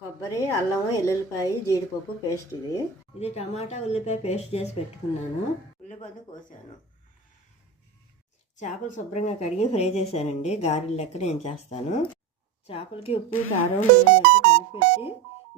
కొబ్బరి అల్లం ఎల్లుల్లిపాయ జీడిపప్పు పేస్ట్ ఇది. ఇది టమాటా ఉల్లిపాయ పేస్ట్ చేసి పెట్టుకున్నాను. ఉల్లిపాయ కోసాను. చేపలు శుభ్రంగా కడిగి ఫ్రై చేశానండి. గారెల లెక్క నేను చేస్తాను. చేపలకి ఉప్పు కారం కలిపి కలిపెట్టి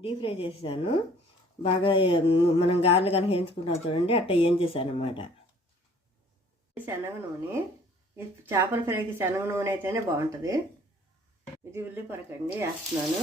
డీప్ ఫ్రై చేశాను. బాగా మనం గారెలు కనుక వేయించుకుంటాం చూడండి అట్ట ఏం చేశానమాట శనగ నూనె. చేపల ఫ్రైకి శనగ నూనె అయితేనే బాగుంటుంది. ఇది ఉల్లిపరకండి వేస్తున్నాను.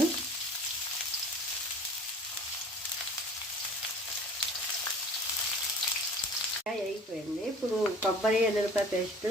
అయిపోయింది. ఇప్పుడు కొబ్బరి ఎల్లుల్లిపాయ పేస్ట్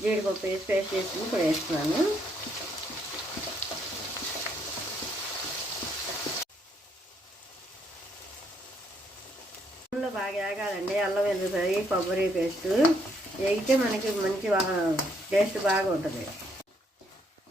జీడిపప్పు వేసి పేస్ట్ చేసుకుని ఇప్పుడు వేస్తున్నాను. బాగా వేగాలండి అల్లం వెల్లుల్లిపాయ కొబ్బరి పేస్ట్. వేగితే మనకి మంచి టేస్ట్ బాగా ఉంటుంది.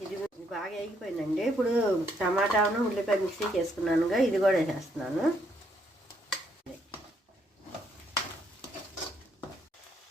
ఇది ఇది బాగా వేగిపోయిందండి ఇప్పుడు టమాటాను ఉల్లిపాయ మిక్సీకి వేసుకున్నానుగా. ఇది కూడా వేసేస్తున్నాను.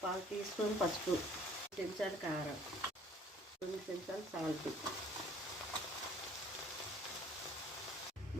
పావు టీ స్పూన్ పసుపు చెంచాలు కారం రెండు చెంచాలు సాల్ట్.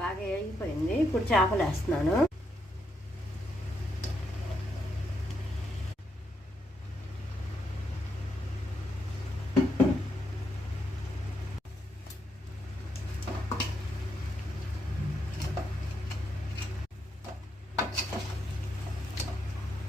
బాగా వేగిపోయింది ఇప్పుడు చేపలు వేస్తున్నాను.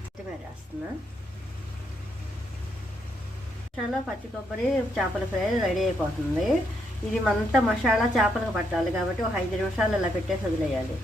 కొత్తిమీర వేస్తున్నా. మసాలా పచ్చి కొబ్బరి చేపల ఫ్రై రెడీ అయిపోతుంది. ఇది అంతా మసాలా చేపలకు పట్టాలి కాబట్టి ఒక ఐదు నిమిషాలు ఇలా పెట్టేసి వదిలేయాలి.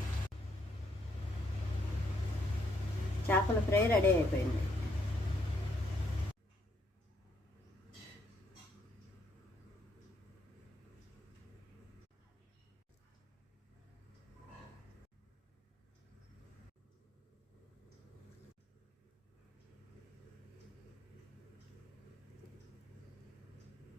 చేపల ఫ్రై రెడీ అయిపోయింది.